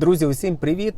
Друзі, усім привіт!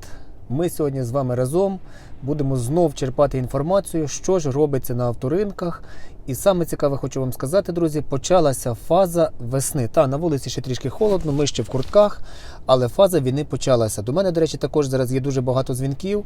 Ми сьогодні з вами разом будемо знов черпати інформацію, що ж робиться на авторинках. І саме цікаве, хочу вам сказати, друзі, почалася фаза весни. Та на вулиці ще трішки холодно, ми ще в куртках, але фаза війни почалася. До мене, до речі, також зараз є дуже багато дзвінків.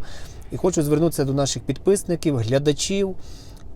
І хочу звернутися до наших підписників, глядачів.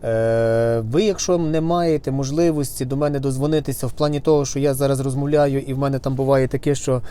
Е, Ви, якщо не маєте можливості до мене дозвонитися в плані того, що я зараз розмовляю, і в мене там буває таке, що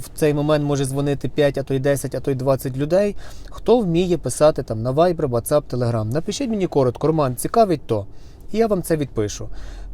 в цей момент може дзвонити 5, а то й 10, а то й 20 людей. Хто вміє писати там на Viber, WhatsApp, Telegram? Напишіть мені коротко, Роман, цікавить то. І я вам це відпишу.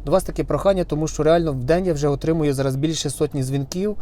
До вас таке прохання, тому що реально в день я вже отримую зараз більше сотні дзвінків.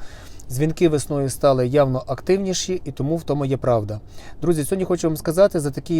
Дзвінки весною стали явно активніші, і тому в тому є правда. Друзі, сьогодні хочу вам сказати за такий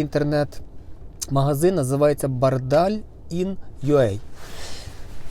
інтернет-магазин, називається Bardal.in.ua.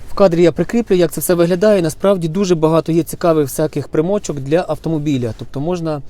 В кадрі я прикріплю, як це все виглядає. Насправді дуже багато є цікавих всяких примочок для автомобіля. Тобто можна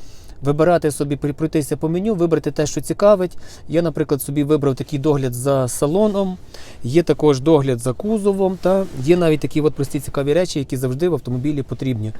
вибирати собі, пройтися по меню, вибрати те, що цікавить. Я, наприклад, собі вибрав такий догляд за салоном, є також догляд за кузовом, та є навіть такі от прості цікаві речі, які завжди в автомобілі потрібні.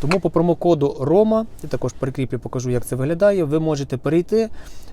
Тому по промокоду ROMA, я також прикріплю, покажу, як це виглядає. Ви можете перейти,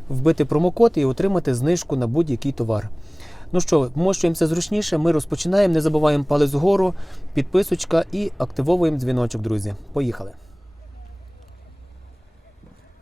вбити промокод і отримати знижку на будь-який товар. Ну що, вмощуємося зручніше, ми розпочинаємо, не забуваємо палець вгору, підписочка і активовуємо дзвіночок, друзі. Поїхали.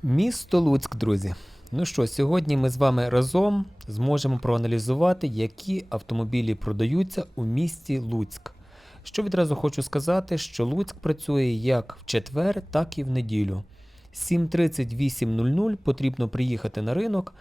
Місто Луцьк, друзі. Ну що, сьогодні ми з вами разом зможемо проаналізувати, які автомобілі продаються у місті Луцьк. Що відразу хочу сказати, що Луцьк працює як в четвер, так і в неділю. 7.30-8.00 потрібно приїхати на ринок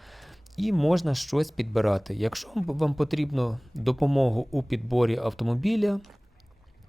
і можна щось підбирати. Якщо вам потрібно допомогу у підборі автомобіля,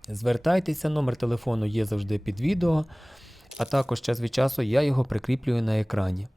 звертайтеся, номер телефону є завжди під відео, а також час від часу я його прикріплюю на екрані.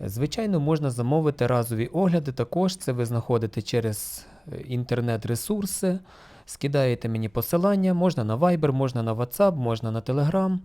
Звичайно, можна замовити разові огляди, також це ви знаходите через е, інтернет-ресурси, скидаєте мені посилання, можна на Viber, можна на WhatsApp, можна на Telegram.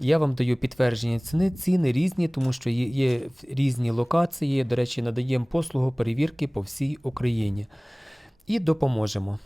Я вам даю підтвердження ціни. Ціни різні, тому що є різні локації. До речі, надаємо послугу перевірки по всій Україні. І допоможемо.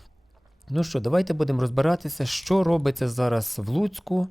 Ну що, давайте будемо розбиратися, що робиться зараз в Луцьку,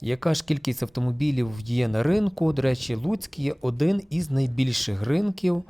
яка ж кількість автомобілів є на ринку. До речі, Луцьк є один із найбільших ринків.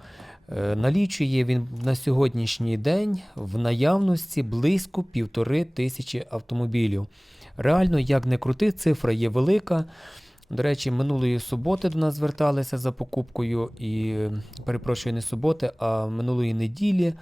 Е, Налічує він на сьогоднішній день в наявності близько півтори тисячі автомобілів. Реально, як не крути, цифра є велика. До речі, минулої суботи до нас зверталися за покупкою, і перепрошую, не суботи, а минулої неділі,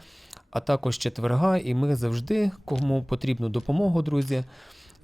а також четверга. І ми завжди, кому потрібну допомогу, друзі,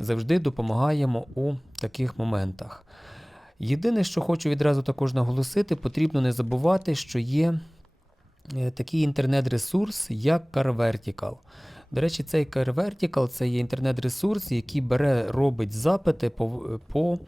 завжди допомагаємо у таких моментах. Єдине, що хочу відразу також наголосити, потрібно не забувати, що є е, такий інтернет-ресурс, як CarVertical. До речі, цей CarVertical це є інтернет-ресурс, який бере, робить запити по, по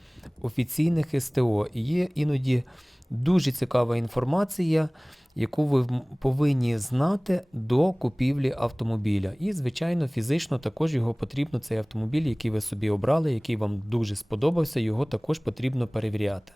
офіційних СТО. І є іноді дуже цікава інформація, яку ви повинні знати до купівлі автомобіля. І, звичайно, фізично також його потрібно, цей автомобіль, який ви собі обрали, який вам дуже сподобався, його також потрібно перевіряти.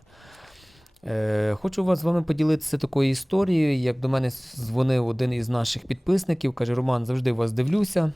Е, Хочу вас з вами поділитися такою історією. Як до мене дзвонив один із наших підписників, каже: Роман, завжди вас дивлюся.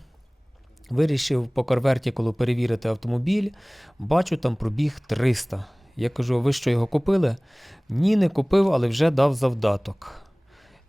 Вирішив по карвертікулу перевірити автомобіль. Бачу, там пробіг 300. Я кажу, ви що його купили? Ні, не купив, але вже дав завдаток.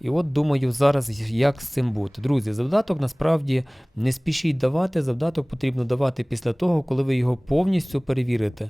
І от думаю зараз, як з цим бути. Друзі, завдаток насправді не спішіть давати. Завдаток потрібно давати після того, коли ви його повністю перевірите.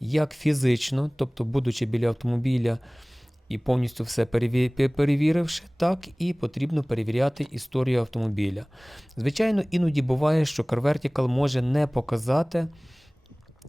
Як фізично, тобто, будучи біля автомобіля і повністю все перевіривши, так і потрібно перевіряти історію автомобіля. Звичайно, іноді буває, що CarVertical може не показати,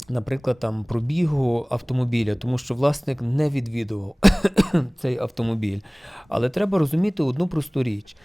наприклад, там пробігу автомобіля, тому що власник не відвідував цей автомобіль. Але треба розуміти одну просту річ.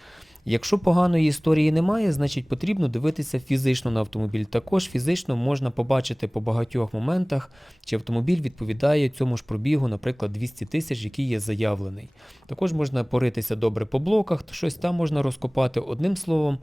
Якщо поганої історії немає, значить потрібно дивитися фізично на автомобіль. Також фізично можна побачити по багатьох моментах, чи автомобіль відповідає цьому ж пробігу, наприклад, 200 тисяч, який є заявлений. Також можна поритися добре по блоках, то щось там можна розкопати. Одним словом,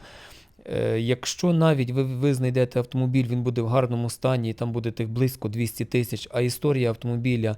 якщо навіть ви, ви знайдете автомобіль, він буде в гарному стані, і там буде тих близько 200 тисяч, а історія автомобіля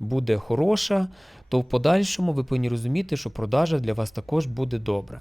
буде хороша, то в подальшому ви повинні розуміти, що продажа для вас також буде добра.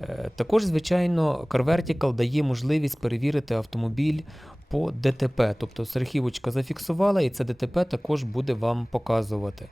Е, Також, звичайно, CarVertical дає можливість перевірити автомобіль по ДТП. Тобто архівочка зафіксувала, і це ДТП також буде вам показувати.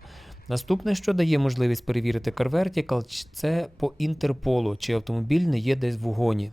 Наступне, що дає можливість перевірити Car Vertical, ч- це по Інтерполу, чи автомобіль не є десь в угоні.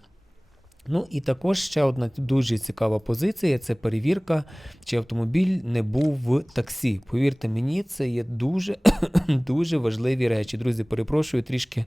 Ну і також ще одна дуже цікава позиція це перевірка, чи автомобіль не був в таксі. Повірте мені, це є дуже, дуже важливі речі. Друзі, перепрошую, трішки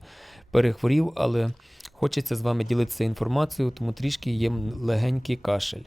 перехворів, але хочеться з вами ділитися інформацією, тому трішки є легенький кашель.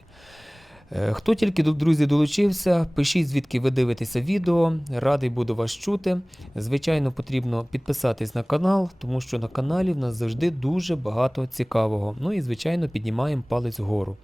Е, Хто тільки, ду- друзі, долучився, пишіть, звідки ви дивитеся відео. Радий буду вас чути. Звичайно, потрібно підписатись на канал, тому що на каналі в нас завжди дуже багато цікавого. Ну і, звичайно, піднімаємо палець вгору.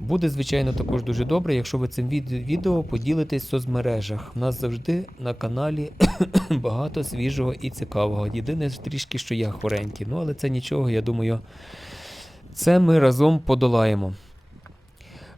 Буде, звичайно, також дуже добре, якщо ви цим відео поділитесь в соцмережах. У нас завжди на каналі багато свіжого і цікавого. Єдине трішки, що я хворенький. Ну, але це нічого, я думаю, це ми разом подолаємо.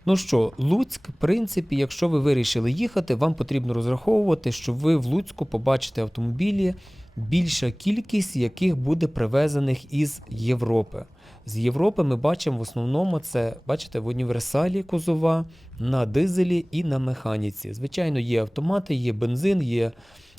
Ну що, Луцьк, в принципі, якщо ви вирішили їхати, вам потрібно розраховувати, що ви в Луцьку побачите автомобілі, більша кількість яких буде привезених із Європи. З Європи ми бачимо в основному це, бачите, в універсалі кузова, на дизелі і на механіці. Звичайно, є автомати, є бензин, є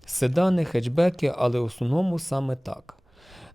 седани, хетчбеки, але в основному саме так.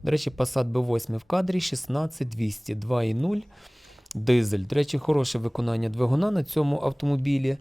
До речі, Passat B8 в кадрі 16200 2.0 дизель. До речі, хороше виконання двигуна на цьому автомобілі.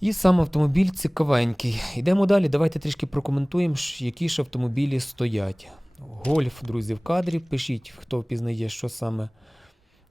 І сам автомобіль цікавенький. Йдемо далі. Давайте трішки прокоментуємо, які ж автомобілі стоять. Гольф, друзі, в кадрі. Пишіть, хто впізнає, що саме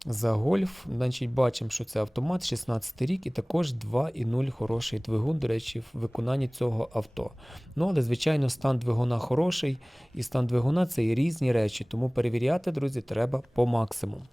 за гольф. Значить, бачимо, що це автомат, 16 рік, і також 2.0 хороший двигун, до речі, в виконанні цього авто. Ну, але, звичайно, стан двигуна хороший, і стан двигуна це і різні речі, тому перевіряти, друзі, треба по максимуму.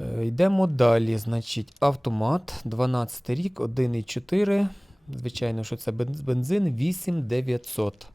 Е, Йдемо далі. Значить, автомат 12 рік, 1,4. Звичайно, що це бензин 8900.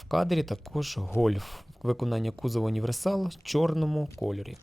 В кадрі також гольф. Виконання кузова універсал в чорному кольорі.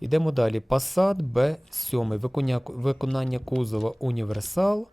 Йдемо далі. Passat B7. Виконання, виконання кузова універсал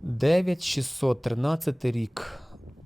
9613 рік.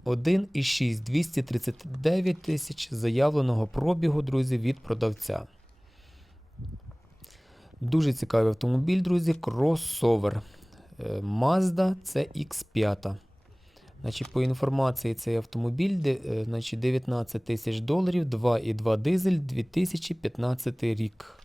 1,6 239 тисяч заявленого пробігу, друзі, від продавця. Дуже цікавий автомобіль, друзі. Кросовер. Е, Mazda CX5. Значить, по інформації, цей автомобіль де, е, значить, 19 тисяч доларів, 2,2 дизель, 2015 рік.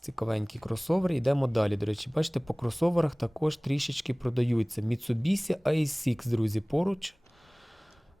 Цікавенький кросовер. Йдемо далі. До речі, бачите, по кросоверах також трішечки продаються. Mitsubishi ASX, друзі, поруч.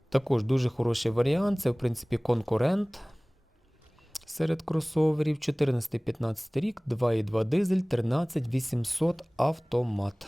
Також дуже хороший варіант. Це, в принципі, конкурент серед кросоверів. 14-15 рік, 2,2 дизель, 13800 автомат.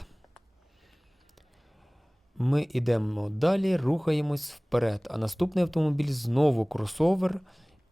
Ми йдемо далі, рухаємось вперед. А наступний автомобіль знову кросовер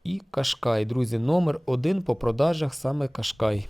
і Кашкай. Друзі, номер один по продажах саме Кашкай.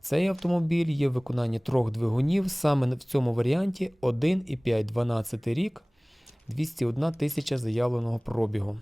Цей автомобіль є в виконанні трьох двигунів. Саме в цьому варіанті 1,5 12 рік, 201 тисяча заявленого пробігу.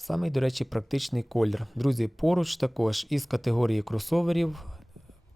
Самий, до речі, практичний колір. Друзі, поруч також із категорії кросоверів.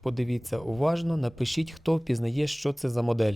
Подивіться уважно, напишіть, хто впізнає, що це за модель.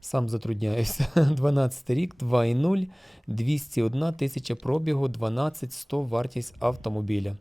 Сам затрудняюся. 12 рік, 2.0, 201 тисяча пробігу, 12100 вартість автомобіля.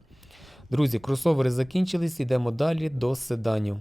Друзі, кросовери закінчились, йдемо далі до седанів.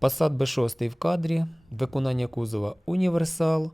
Passat B6 в кадрі, виконання кузова універсал.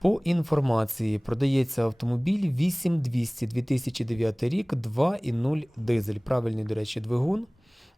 По інформації продається автомобіль 8200 2009 рік, 2.0 дизель. Правильний, до речі, двигун.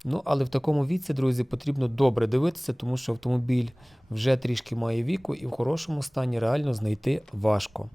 Ну, але в такому віці, друзі, потрібно добре дивитися, тому що автомобіль вже трішки має віку і в хорошому стані реально знайти важко.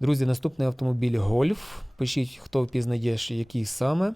Друзі, наступний автомобіль Гольф. Пишіть, хто впізнає, який саме.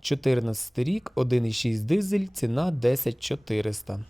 14 рік, 1,6 дизель, ціна 10400.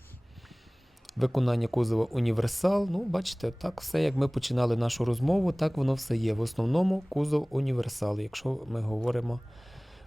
Виконання кузова універсал. Ну, бачите, так все, як ми починали нашу розмову, так воно все є. В основному кузов універсал, якщо ми говоримо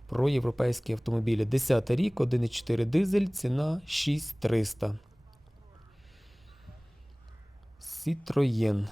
про європейські автомобілі. 10 рік, 1,4 дизель, ціна 6300. Citroën.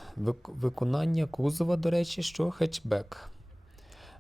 Виконання кузова, до речі, що хетчбек.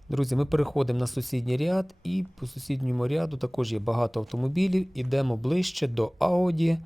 Друзі, ми переходимо на сусідній ряд, і по сусідньому ряду також є багато автомобілів. Ідемо ближче до Audi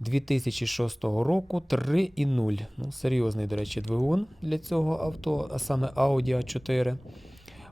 2006 року 3.0. Ну, серйозний, до речі, двигун для цього авто, а саме Audi A4.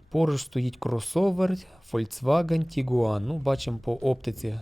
Поруч стоїть кросовер Volkswagen Tiguan. Ну, бачимо по оптиці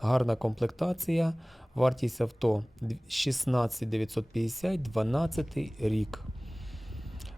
гарна комплектація. Вартість авто 16 950, 12 рік.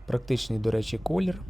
Практичний, до речі, колір.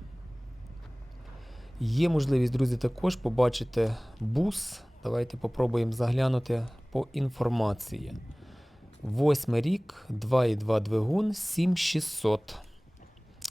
Є можливість, друзі, також побачити бус. Давайте попробуємо заглянути по інформації. Восьмий рік, 2,2 двигун, 7600.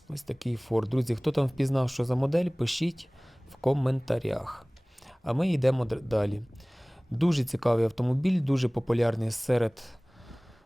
Ось такий Ford. Друзі, хто там впізнав, що за модель, пишіть в коментарях. А ми йдемо далі. Дуже цікавий автомобіль, дуже популярний серед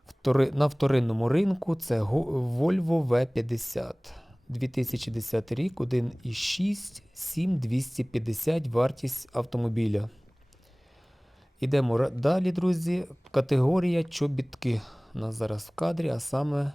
втори... на вторинному ринку. Це Volvo V50. 2010 рік, 1,6, 7250 вартість автомобіля. Ідемо далі, друзі. Категорія чобітки у нас зараз в кадрі, а саме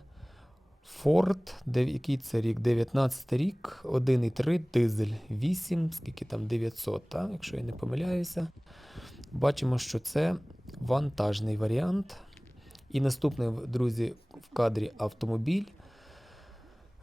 Ford, який це рік? 19 рік, 1,3 дизель, 8, скільки там 900, так? якщо я не помиляюся. Бачимо, що це вантажний варіант. І наступний, друзі, в кадрі автомобіль.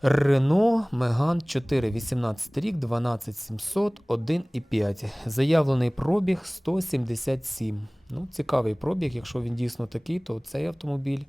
Renault Megane 4, 18 рік, 12700, 1,5. Заявлений пробіг 177. Ну, цікавий пробіг. Якщо він дійсно такий, то цей автомобіль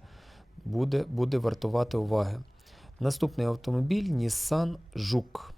буде, буде вартувати уваги. Наступний автомобіль Nissan Juke.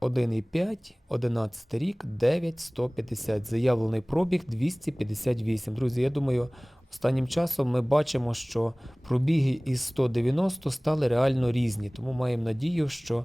1,5, 11 рік, 9150. Заявлений пробіг 258. Друзі, я думаю, останнім часом ми бачимо, що пробіги із 190 стали реально різні. Тому маємо надію, що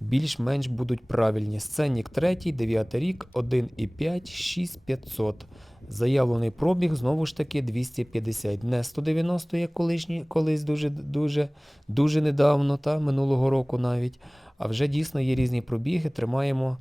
більш-менш будуть правильні. Сценік 3, 9 рік, 1,5, 6500. Заявлений пробіг знову ж таки 250. Не 190, як колишні, колись дуже, дуже, дуже недавно, та, минулого року навіть. А вже дійсно є різні пробіги. Тримаємо,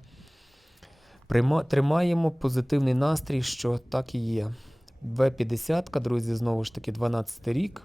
прима, тримаємо позитивний настрій, що так і є. В-50, друзі, знову ж таки, 12 рік.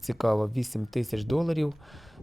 Цікаво, 8 тисяч доларів.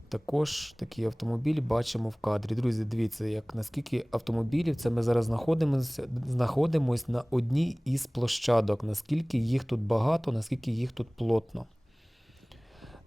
Також такий автомобіль бачимо в кадрі. Друзі, дивіться, як наскільки автомобілів це ми зараз знаходимося, знаходимось на одній із площадок, наскільки їх тут багато, наскільки їх тут плотно.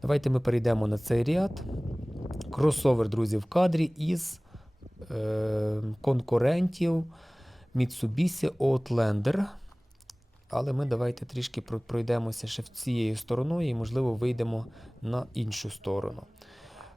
Давайте ми перейдемо на цей ряд. Кросовер, друзі, в кадрі із е, конкурентів Mitsubishi Outlander. Але ми давайте трішки пройдемося ще в цією стороною і, можливо, вийдемо на іншу сторону.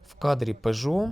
В кадрі Peugeot,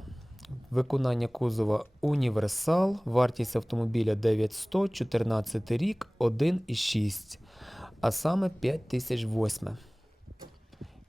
виконання кузова Універсал, вартість автомобіля 9100, 14 рік, 1,6, а саме 5008.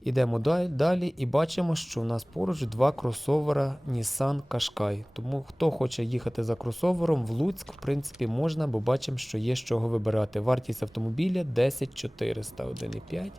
Ідемо далі, і бачимо, що у нас поруч два кросовера Nissan Qashqai. Тому хто хоче їхати за кросовером в Луцьк, в принципі, можна, бо бачимо, що є з чого вибирати. Вартість автомобіля 10400, 1,5.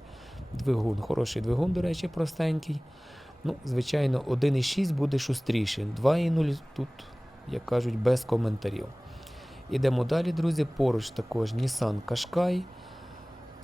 Двигун. Хороший двигун, до речі, простенький. Ну, звичайно, 1,6 буде шустріший. 2,0 тут, як кажуть, без коментарів. Ідемо далі, друзі. Поруч також Nissan Qashqai.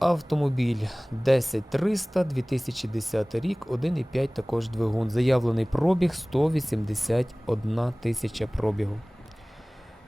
Автомобіль 10300, 2010 рік, 1,5 також двигун. Заявлений пробіг 181 тисяча пробігу.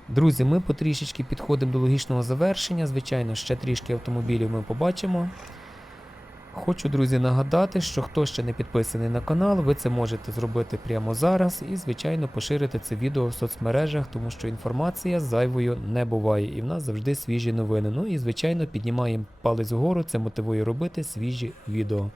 Друзі, ми потрішечки підходимо до логічного завершення. Звичайно, ще трішки автомобілів ми побачимо. Хочу, друзі, нагадати, що хто ще не підписаний на канал, ви це можете зробити прямо зараз і, звичайно, поширити це відео в соцмережах, тому що інформація зайвою не буває, і в нас завжди свіжі новини. Ну і, звичайно, піднімаємо палець вгору, це мотивує робити свіжі відео.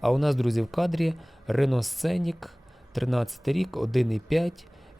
А у нас, друзі, в кадрі Renault Scenic, 13 рік, 1,5,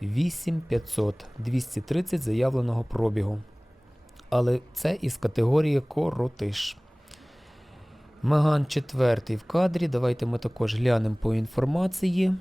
8500, 230 заявленого пробігу. Але це із категорії коротиш. Меган 4 в кадрі. Давайте ми також глянемо по інформації.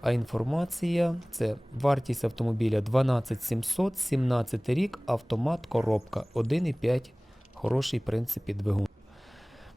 А інформація це вартість автомобіля 12700, 17 рік, автомат, коробка 1,5. Хороший, в принципі, двигун.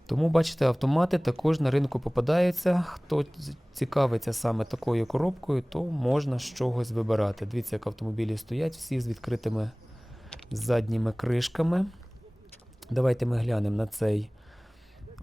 Тому, бачите, автомати також на ринку попадаються. Хто цікавиться саме такою коробкою, то можна з чогось вибирати. Дивіться, як автомобілі стоять, всі з відкритими задніми кришками. Давайте ми глянемо на цей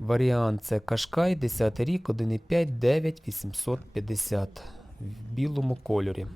варіант. Це Qashqai, 10 рік, 1,5, 9850 в білому кольорі.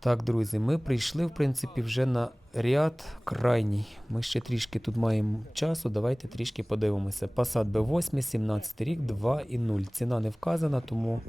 Так, друзі, ми прийшли, в принципі, вже на ряд крайній. Ми ще трішки тут маємо часу. Давайте трішки подивимося. Passat B8, 17 рік, 2,0. Ціна не вказана, тому,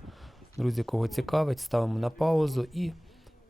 друзі, кого цікавить, ставимо на паузу і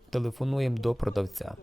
телефонуємо до продавця.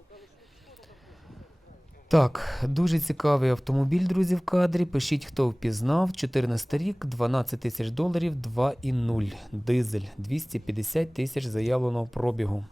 Так, дуже цікавий автомобіль, друзі, в кадрі. Пишіть, хто впізнав. 14 рік, 12 тисяч доларів, 2,0. Дизель, 250 тисяч заявленого пробігу.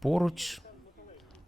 Поруч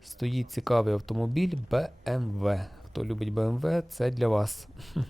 стоїть цікавий автомобіль BMW. Хто любить BMW, це для вас.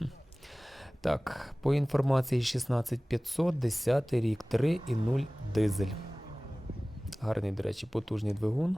Так, по інформації 16500, 10 рік, 3,0 дизель. Гарний, до речі, потужний двигун.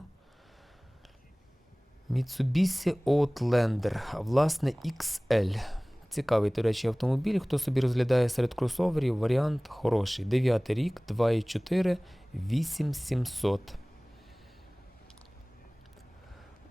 Mitsubishi Outlander, власне XL. Цікавий, до речі, автомобіль. Хто собі розглядає серед кросоверів, варіант хороший. 9 рік, 2,4, 8700.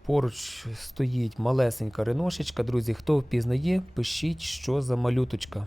Поруч стоїть малесенька реношечка. Друзі, хто впізнає, пишіть, що за малюточка.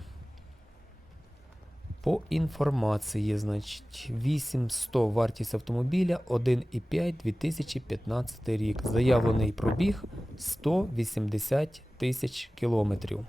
По інформації, значить, 8100 вартість автомобіля, 1,5 2015 рік. Заявлений пробіг 180 тисяч кілометрів.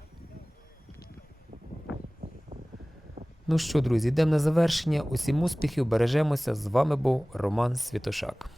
Ну що, друзі, йдемо на завершення. Усім успіхів, бережемося. З вами був Роман Світошак.